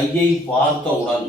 கையை பார்த்தவுடன்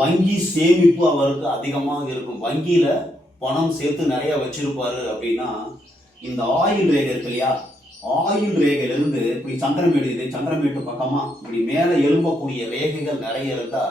வங்கி சேமிப்பு அவருக்கு அதிகமாக இருக்கும். வங்கியில் பணம் சேர்த்து நிறைய வச்சிருப்பாரு அப்படின்னா இந்த ஆயில் ரேகை இருக்கு இல்லையா? ஆயில் ரேகையிலிருந்து இப்படி சந்திரமேடு இது சந்திரமேட்டு பக்கமாக இப்படி மேலே எழும்பக்கூடிய ரேகைகள் நிறைய இருந்தா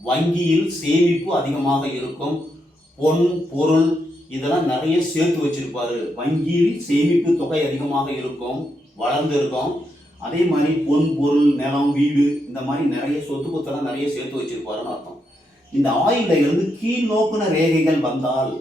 வங்கியில் சேமிப்பு அதிகமாக இருக்கும். பொன் பொருள் இதெல்லாம் நிறைய சேர்த்து வச்சிருப்பாரு. வங்கியில் சேமிப்பு தொகை அதிகமாக இருக்கும். வளர்ந்து இருக்கும் அதே மாதிரி பொன் பொருள் நிலம் வீடு இந்த மாதிரி நிறைய சொத்து கொத்தெல்லாம் நிறைய சேர்த்து வச்சிருப்பாருன்னு அர்த்தம். இந்த ஆயுள இருந்து கீழ் நோக்குன ரேகைகள் வந்தால்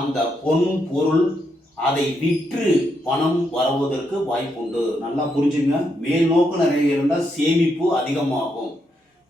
அந்த பொன் பொருள் அதை விற்று பணம் வருவதற்கு வாய்ப்புண்டு. நல்லா புரிஞ்சுங்க. மேல் நோக்குன ரேகை இருந்தால் சேமிப்பு அதிகமாகும்.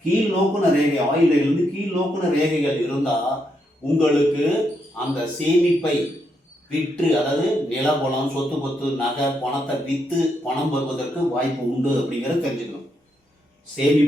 கீழ் நோக்குன ரேகை ஆயுள இருந்து கீழ் நோக்குன ரேகைகள் இருந்தால் உங்களுக்கு அந்த சேமிப்பை விற்று அதாவது நிலபலம் சொத்து பத்து நகை பணத்தை விற்று பணம் வருவதற்கு வாய்ப்பு உண்டு அப்படிங்கிறத தெரிஞ்சுக்கணும். சேமி